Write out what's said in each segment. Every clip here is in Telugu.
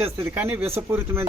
చేస్తుంది కానీ విషపూరితమైన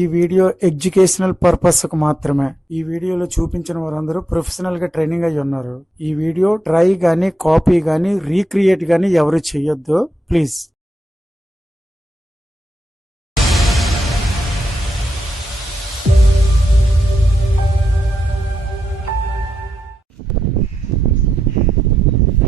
ఈ వీడియో ఎడ్యుకేషనల్ పర్పస్కు మాత్రమే. ఈ వీడియోలో చూపించిన వారందరూ ప్రొఫెషనల్గా ట్రైనింగ్ అయి ఉన్నారు. ఈ వీడియో ట్రై గానీ కాపీ గానీ రీక్రియేట్ గానీ ఎవరు చేయొద్దు. Please.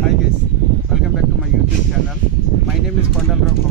Hi guys welcome back to my YouTube channel my name is Kondalarao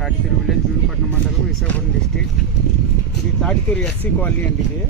Tatituru village Bhimapatnam మండలం విశాఖపట్నం డిస్టిక్ ఇది తాటితూరు ఎస్సీ కాలనీ అండి ఇది.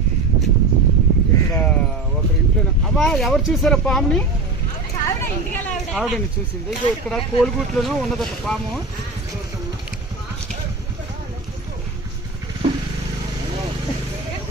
ఇక్కడ ఒకరి ఇంట్లో అమ్మా ఎవరు చూసారా పాముని? ఆవిడని చూసింది. ఇది ఇక్కడ కోలుగుట్లోనూ ఉన్నదట పాము.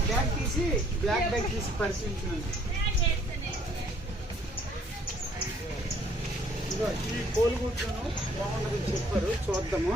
బ్యాగ్ తీసి బ్లాక్ బ్యాగ్ తీసి పరిశీలించినండి ఇదిగో ఈ కోలుగుట్లను బాగున్నదని చెప్పారు. చూద్దాము.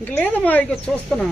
ఇంక లేదమ్మా ఇక చూస్తున్నా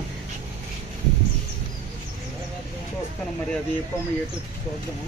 చూస్తాను మరి అది ఏ పొమ్మ ఎటు చూద్దాము.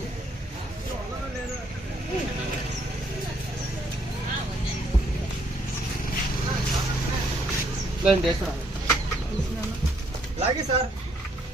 లాగే సార్.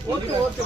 Okay okay.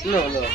ఇదండి సార్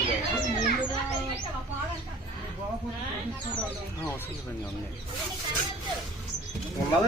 కర్రా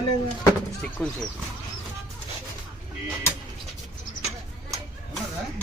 స్టిక్ ఉంచే.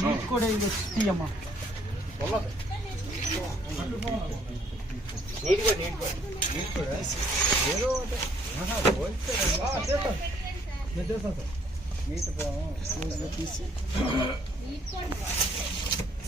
నీట్ కూడా ఇది వచ్చి తీయమ్మా నీట్ బాగు క్లోజ్గా తీసి లాంగ్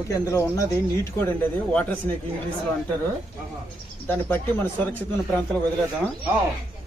ఓకే అందులో ఉన్నది నీట్ కోడ్ అండి అది. వాటర్ స్నేక్ ఇంగ్లీష్లో అంటారు. దాన్ని బట్టి మన సురక్షితమైన ప్రాంతంలో వదిలేద్దాం.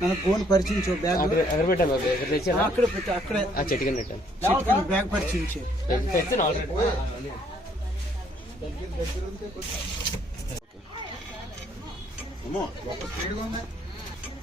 మన ఫోన్ పరిచయించు బ్యాగ్ ఎక్కడ పెట్టాను అక్కడ పెట్టి అక్కడే. ఆ చెట్టు కింద పెట్టాను చెట్టుకుని బ్యాగ్ పరిచయించే అమ్మో ఒక స్పీడ్గా ఉంది.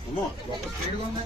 అమ్మో ఒక స్పీడ్గా ఉంది.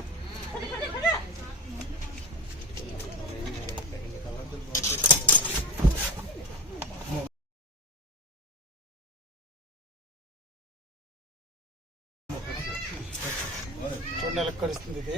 చూడండి ఎలా కలుస్తుంది ఇది.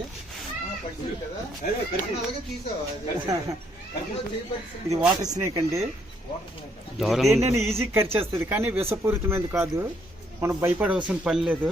పడిపోయింది కదా అలాగే తీసావా ఇది వాటర్ స్నేక్ అండి. దేన్ని ఈజీ కరిచేస్తుంది కానీ విషపూరితమైనది కాదు. మనం భయపడవలసిన పని లేదు.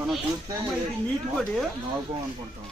మనం చూస్తే నీట్ కోడి నవ్వుకోం అనుకుంటాం.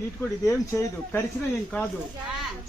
నీట్ కోడి ఇదేం చేయదు. కరిచినా ఏం కాదు.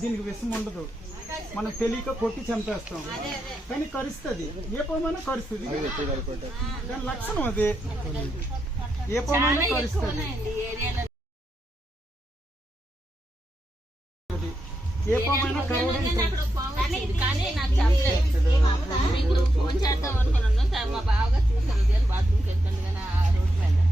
దీనికి విషం ఉండదు. మనం తెలియక కొట్టి చంపేస్తాం. కానీ కరుస్తుంది. ఏ పోమైనా కరుస్తుంది. దాని లక్షణం అది. ఏ పోమైనా కరుస్తుంది. ఏ పోమైనా కరవడం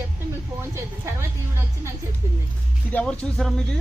చెప్తే మీకు ఫోన్ చేద్దాం తర్వాత ఈవిడ వచ్చి నాకు చెప్పింది. ఇది ఎవరు చూసారమ్మ ఇది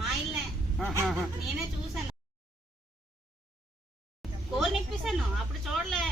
మా ఇల్లే. నేనే చూసాను కోల్ నిప్పిస్తాను. అప్పుడు చూడలే.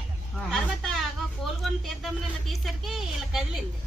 తర్వాత అగో కోల్ కొని తీద్దామని ఇలా తీసరికి ఇలా కదిలింది.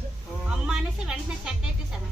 అమ్మ అనేసి వెంటనే చెక్ ఎట్టేసాను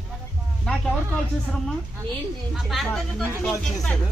నాకెవరు కాల్ చేశారమ్మా? నేను మా నేను చెప్పాను.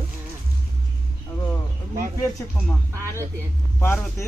మీ పేరు చెప్పమ్మా. పార్వతి. పార్వతి.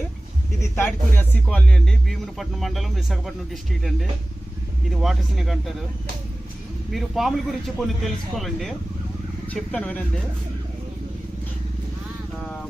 ఇది తాటిపూరి ఎస్సీ కాలనీ అండి భీమునిపట్నం మండలం విశాఖపట్నం డిస్ట్రిక్ట్ అండి. ఇది వాటర్ స్నేక్ అంటారు. మీరు పాముల గురించి కొన్ని తెలుసుకోవాలండి. చెప్తాను వినండి.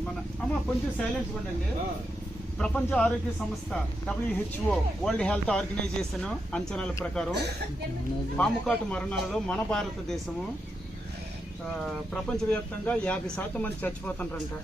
మన అమ్మ కొంచెం సైలెన్స్ ఉండండి. ప్రపంచ ఆరోగ్య సంస్థ డబ్ల్యూహెచ్ఓ వరల్డ్ హెల్త్ ఆర్గనైజేషన్ అంచనాల ప్రకారం పాముకాటు మరణాలలో మన భారతదేశము ప్రపంచవ్యాప్తంగా యాభై శాతం మంది చచ్చిపోతుంటారంట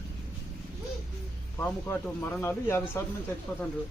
పాము కాటు మరణాలు యాభై శాతం మంది చచ్చిపోతుండ్రు.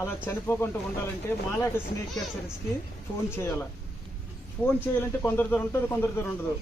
అలా చనిపోకుండా ఉండాలంటే మాలాట స్నేక్ క్యాచర్స్కి ఫోన్ చేయాలి? ఫోన్ చేయాలంటే కొందరి దగ్గర ఉంటుంది కొందరి దగ్గర ఉండదు.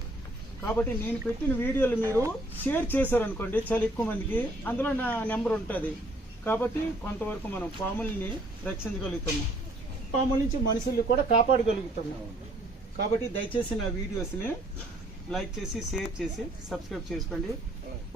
కాబట్టి నేను పెట్టిన వీడియోలు మీరు షేర్ చేశారనుకోండి చాలా ఎక్కువ మందికి అందులో నా నెంబర్ ఉంటుంది. కాబట్టి కొంతవరకు మనం పాముల్ని రక్షించగలుగుతాము పాముల నుంచి మనుషుల్ని కూడా కాపాడగలుగుతాము కాబట్టి దయచేసి నా వీడియోస్ని లైక్ చేసి షేర్ చేసి సబ్స్క్రైబ్ చేసుకోండి.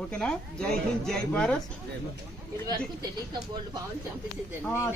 ఓకేనా? జై హింద్ జై భారత్.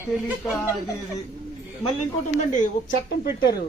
తెలియక అది. మళ్ళీ ఇంకోటి ఉందండి ఒక చట్టం పెట్టారు.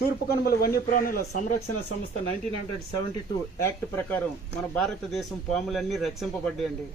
తూర్పు కనుమల వన్యప్రాణుల సంరక్షణ సంస్థ nineteen hundred seventy two act ప్రకారం మన భారతదేశం పాములన్నీ రక్షింపబడ్డాయండి.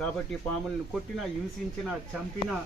కాబట్టి పాములను కొట్టినా హింసించినా చంపినా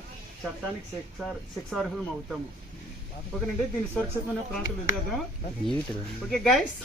చట్టానికి శిక్ష శిక్షార్హులం అవుతాము. ఓకేనండి దీని సురక్షితమైన ప్రాంతం ఇదేద్దాం. ఓకే గైస్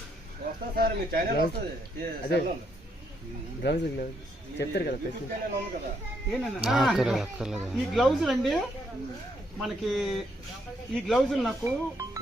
గ్లౌజ్ గ్లౌజ్ చెప్తారు కదా ఈ గ్లౌజులు అండి మనకి ఈ గ్లౌజులు నాకు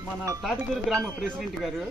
మన తాటిపూరి గ్రామ ప్రెసిడెంట్ గారు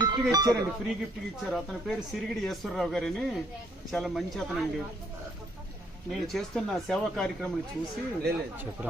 గిఫ్ట్గా ఇచ్చారండి. ఫ్రీ గిఫ్ట్గా ఇచ్చారు. అతని పేరు సిరిగిడి ఈశ్వరరావు గారని చాలా మంచి అతనండి. నేను చేస్తున్న సేవా కార్యక్రమం చూసి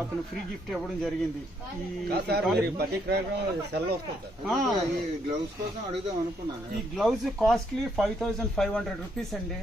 అతను ఫ్రీ గిఫ్ట్ ఇవ్వడం జరిగింది. ఈ సార్ మీరు ప్రతి కార్యక్రమం సెల్ వస్తుంది సార్. ఆ, ఈ గ్లౌస్ కోసం అడుగుదాం అనుకున్నాను. ఈ gloves costly five thousand five hundred rupees అండి.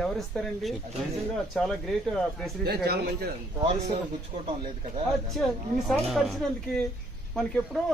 ఎవరు ఇస్తారండి నిజంగా చాలా గ్రేట్ గుచ్చుకోవటం లేదు కదా. అచ్చా ఇన్నిసార్లు కలిసినందుకు మనకి ఎప్పుడో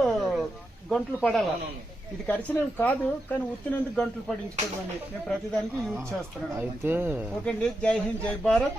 గంటలు పడాలా ఇది కరిచిన కాదు కానీ ఉత్తినందుకు గంటలు పడించుకోవడం అని నేను ప్రతిదానికి యూజ్ చేస్తున్నాను. అయితే ఓకే అండి జై హింద్ జై భారత్.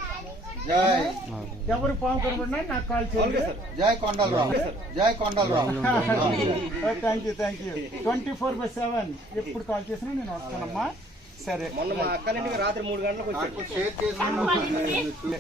జై. ఎవరు పాము కనబడినా నాకు కాల్ చేయండి. జై కొండలరావు. జై Kondalarao. Thank you thank you twenty four by seven. ఎప్పుడు కాల్ చేసినా నేను వస్తానమ్మా. సరే. మొన్న మా అక్కలింటికి రాత్రి మూడు గంటలకు వచ్చాడు. షేర్ చేసి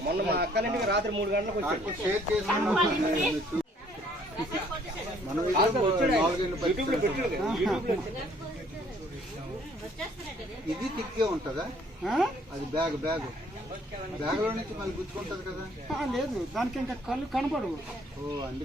మొన్న మా అక్కలింటికి రాత్రి మూడు గంటలకు వచ్చాడు. షేర్ చేసి ఇది తిక్కే ఉంటుందా? ఆ? అది బ్యాగ్ బ్యాగ్. బ్యాగ్లో నుంచి మళ్ళీ గుచ్చుకుంటది కదా. ఆ, లేదు. దానికి ఇంకా కళ్ళు కనపడవు.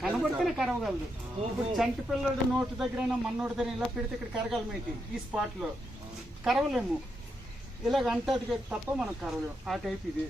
కనబడితేనే కరవగలదు. ఇప్పుడు చంటి పిల్లడు నోటి దగ్గర మన్నోటి దగ్గర ఇలా పెడితే ఇక్కడ కరగలమేటి ఈ స్పాట్లో కరవలేము. ఇలాగ అంటే అది తప్ప మనం కరవలేము ఆ టైప్ ఇది.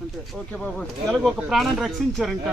అంతే. ఓకే బాబు. ఎలాగో ఒక ప్రాణాన్ని రక్షించారు ఇంకా.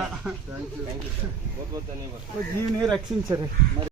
జీవిని రక్షించారు.